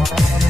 Bye.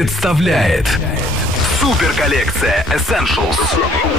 представляет Супер коллекция Essentials.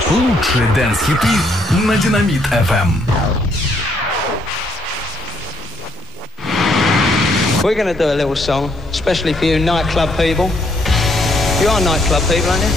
Лучшие дэнс-хиты на Динамит FM. We're going to do a little song, especially for you nightclub people. You are nightclub people, aren't you?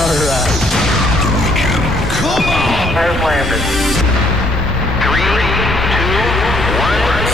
All right. Come on! Has landed. Three, two, one.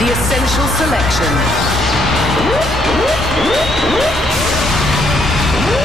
The Essential Selection.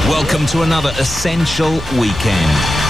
Welcome to another essential weekend.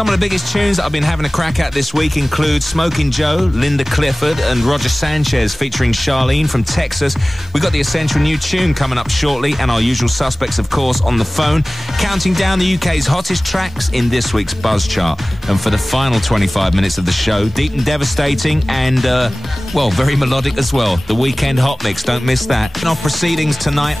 Some of the biggest tunes that I've been having a crack at this week include Smokin Jo, Linda Clifford, and Roger Sanchez featuring Sharleen from Texas. We've got the essential new tune coming up shortly, and our usual suspects, of course, on the phone, counting down the UK's hottest tracks in this week's Buzz Chart. And for the final 25 minutes of the show, deep and devastating, and, uh, well, very melodic as well. The weekend hot mix, don't miss that. And our proceedings tonight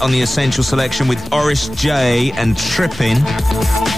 on the Essential Selection with Oris Jay and Trippin',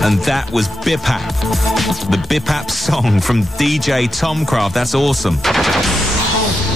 and that was Bipap the Bipap song from DJ Tomcraft. That's awesome.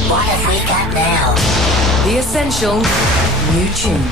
What have we got now? The Essential New Tune.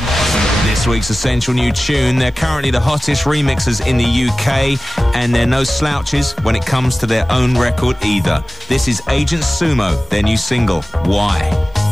This week's Essential New Tune. They're currently the hottest remixers in the UK, and they're no slouches when it comes to their own record either. This is Agent Sumo, their new single, Why?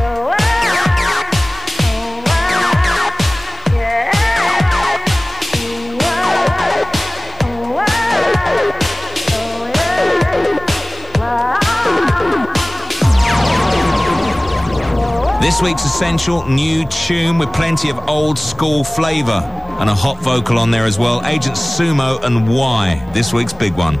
Essential new tune with plenty of old school flavour and a hot vocal on there as well. Agent Sumo and Why. This week's big one.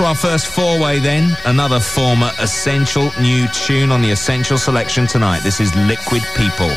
Into our first four way then. Another former essential new tune on the Essential Selection tonight. This is Liquid People.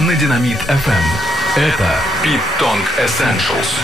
на Динамит FM. Эм. Это Питонг Essentials.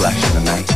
flash in the night.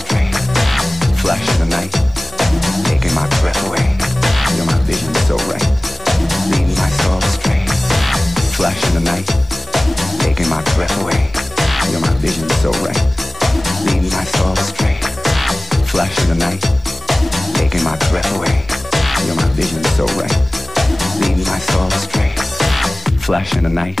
in the night,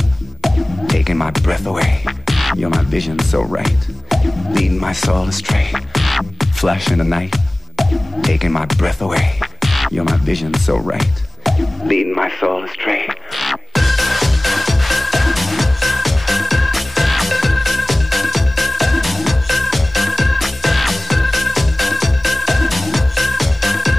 taking my breath away. You're my vision so right, leading my soul astray. Flesh in the night, taking my breath away. You're my vision so right, leading my soul astray.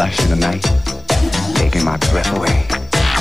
flash in the night, taking my breath away.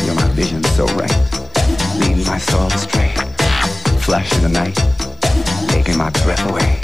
You're my vision so right, leading my soul astray. Flash in the night, taking my breath away.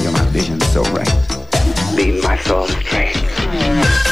You're my vision so right, leading my soul astray.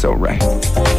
so right.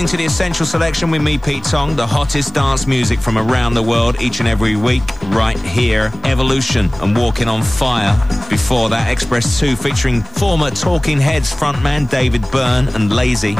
Listening to The Essential Selection with me, Pete Tong, the hottest dance music from around the world each and every week, right here. Evolution and Walking on Fire. Before that, X-Press 2 featuring former Talking Heads frontman David Byrne and Lazy.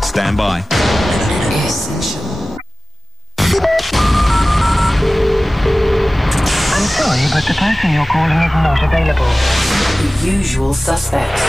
Stand by. Essential. I'm sorry, but the person you're calling is not available. The usual suspects.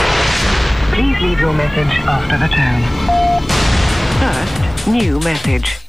Please leave your message after the tone. First, new message.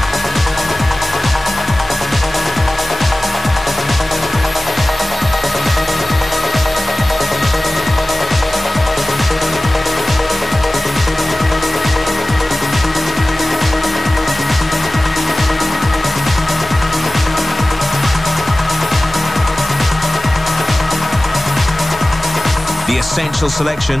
Selection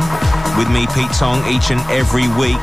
with me, Pete Tong, each and every week.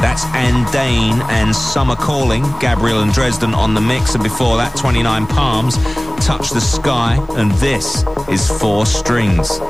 That's Andain and Summer Calling, Gabriel and Dresden on the mix, and before that, 29 Palms, Touch the Sky, and this is Four Strings.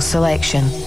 Selection.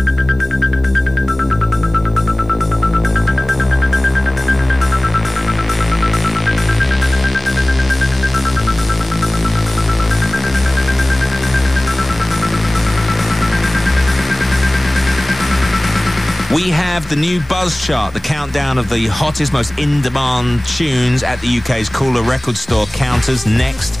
Buzz chart, the countdown of the hottest, most in demand tunes at the UK's cooler record store counters. Next,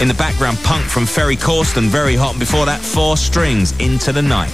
in the background, Punk from Ferry Corsten, very hot. And before that, Four Strings, Into the Night.